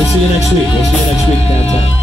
We'll see you next week. We'll see you next week downtown.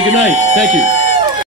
Thanks a. Good night. Thank you.